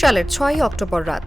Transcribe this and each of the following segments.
সালের ছয়ই অক্টোবর রাত।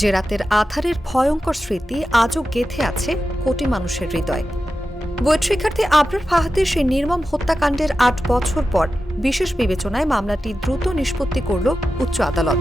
যে রাতের আধারের ভয়ঙ্কর স্মৃতি আজও গেথে আছে কোটি মানুষের হৃদয়। বুয়েট শিক্ষার্থী আবরার ফাহাদের সেই নির্মম হত্যাকাণ্ডের আট বছর পর বিশেষ বিবেচনায় মামলাটি দ্রুত নিষ্পত্তি করল উচ্চ আদালত।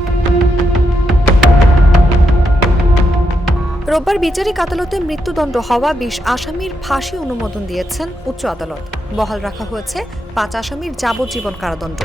রোববার বিচারিক আদালতে মৃত্যুদণ্ড হওয়া বিশ আসামির ফাঁসি অনুমোদন দিয়েছেন উচ্চ আদালত। বহাল রাখা হয়েছে পাঁচ আসামির যাবজ্জীবন কারাদণ্ড।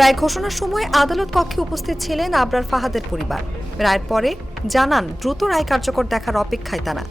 রায় ঘোষণার সময় আদালত কক্ষে উপস্থিত ছিলেন আবরার ফাহাদের পরিবার। রায়ের পরে জানান দ্রুত রায় কার্যকর দেখার অপেক্ষায় তারা।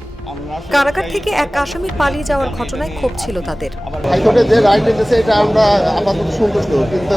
কারাগার থেকে এক আসামি পালিয়ে যাওয়ার ঘটনায় ক্ষোভ ছিল তাদের। হাইকোর্টে যে রায় দিতেছে এটা আমরা আপাতত সন্তুষ্ট কিন্তু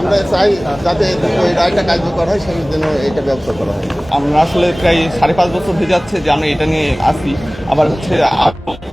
আমরা চাই যাতে ওই রায়টা কার্যকর হয় সেই জন্য এটা ব্যবস্থা করা হয়। আমরা আসলে প্রায় সাড়ে পাঁচ বছর হয়ে যাচ্ছে যে আমরা এটা নিয়ে আসি। আবার হচ্ছে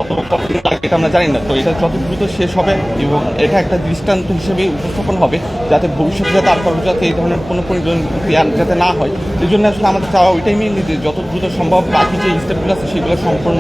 কত কতদিন লাগে এটা আমরা জানি না। তো এটা যত দ্রুত শেষ হবে এবং এটা একটা দৃষ্টান্ত হিসেবে উপস্থাপন হবে, যাতে ভবিষ্যতে যাতে আর কারও যাতে এই ধরনের কোনো পরিণতি যাতে না হয়। এই জন্য আসলে আমাদের চাওয়া ওইটাই মেনলি যে যত দ্রুত সম্ভব বাকি যে স্টেপগুলো আছে সেগুলো সম্পূর্ণ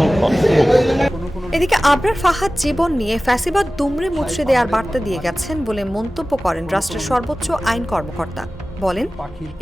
এদিকে আবরার ফাহাদ জীবন নিয়ে ফ্যাসিবাদ দুমড়ে মুচড়ে দেওয়ার বার্তা দিয়ে গেছেন বলে মন্তব্য করেন রাষ্ট্রের সর্বোচ্চ আইন কর্মকর্তা। বলেন,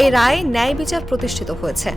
এ রায়ে ন্যায় বিচার প্রতিষ্ঠিত হয়েছে।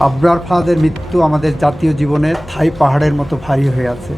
আবরার ফাহাদের মৃত্যু আমাদের জাতীয় জীবনে থাই পাহাড়ের মতো ভারী হয়ে আছে।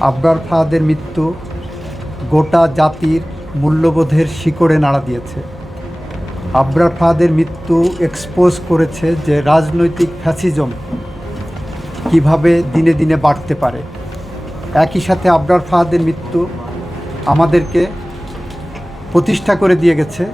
আবরার ফাহাদের মৃত্যু গোটা জাতির মূল্যবোধের শিকড়ে নাড়া দিয়েছে। আবরার ফাহাদের মৃত্যু এক্সপোজ করেছে যে রাজনৈতিক ফ্যাসিজম কীভাবে দিনে দিনে বাড়তে পারে। একই সাথে আবরার ফাহাদের মৃত্যু আমাদেরকে প্রতিষ্ঠা করে দিয়ে গেছে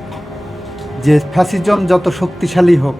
যে ফ্যাসিজম যত শক্তিশালী হোক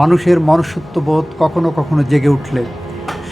মানুষের মনুষ্যত্ববোধ কখনো কখনো জেগে উঠলে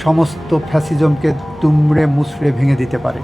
সমস্ত ফ্যাসিজমকে তুমড়ে মুচড়ে ভেঙে দিতে পারে।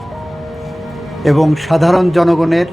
এবং সাধারণ জনগণের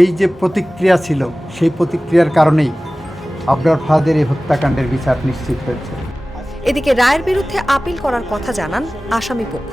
এই যে প্রতিক্রিয়া ছিল সেই প্রতিক্রিয়ার কারণেই আবরার ফাহাদের এই হত্যাকাণ্ডের বিচার নিশ্চিত হয়েছে। এদিকে রায়ের বিরুদ্ধে আপিল করার কথা জানান আসামি পক্ষ।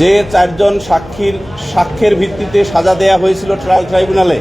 যে চারজন সাক্ষীর সাক্ষ্যের ভিত্তিতে সাজা দেয়া হয়েছিল ট্রায়াল ট্রাইব্যুনালে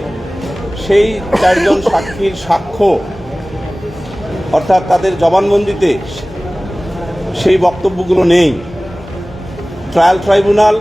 সেই চারজন সাক্ষীর সাক্ষ্য অর্থাৎ তাদের জবানবন্দিতে সেই বক্তব্যগুলো নেই। ট্রায়াল ট্রাইব্যুনাল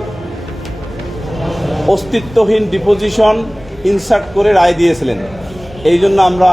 অস্তিত্বহীন ডিপোজিশন ইনসার্ট করে রায় দিয়েছিলেন। এই জন্য আমরা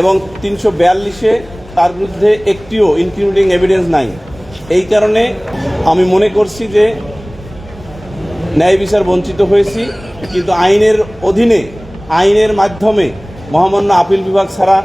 এবং তিনশো বিয়াল্লিশে তার বিরুদ্ধে একটিও ইনক্লুডিং এভিডেন্স নাই। এই কারণে আমি মনে করছি যে ন্যায় বিচার বঞ্চিত হয়েছি, কিন্তু আইনের অধীনে, আইনের মাধ্যমে মহামান্য আপিল বিভাগ ছাড়া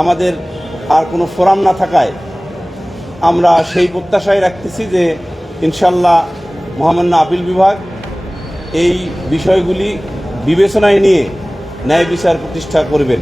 আমাদের আর কোনো ফোরাম না থাকায় আমরা সেই প্রত্যাশায় রাখতেছি যে ইনশাল্লাহ মহামান্য আপিল বিভাগ এই বিষয়গুলি বিবেচনায় নিয়ে ন্যায় বিচার প্রতিষ্ঠা করবেন।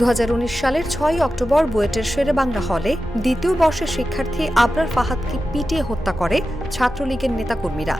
দু হাজার উনিশ সালের ছয় অক্টোবর বুয়েটের শেরেবাংলা হলে দ্বিতীয় বর্ষের শিক্ষার্থী আবরার ফাহাদকে পিটিয়ে হত্যা করে ছাত্রলীগের নেতাকর্মীরা।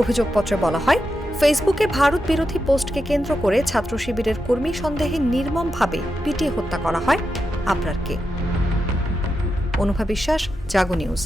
অভিযোগপত্রে বলা হয়, ফেসবুকে ভারত বিরোধী পোস্টকে কেন্দ্র করে ছাত্র শিবিরের কর্মী সন্দেহে নির্মমভাবে পিটিয়ে হত্যা করা হয়। আবরারকে Anubha Biswas Jago news.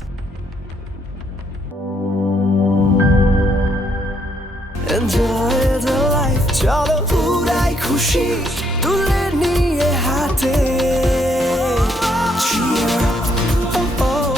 Enjoy the life চলো উড়াই খুশি তুলে নিয়ে হাতে up, oh, oh, oh.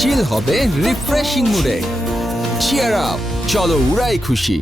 চিল হবে রিফ্রেশিং মুডে চিয়ার আপ চলো উড়াই খুশি।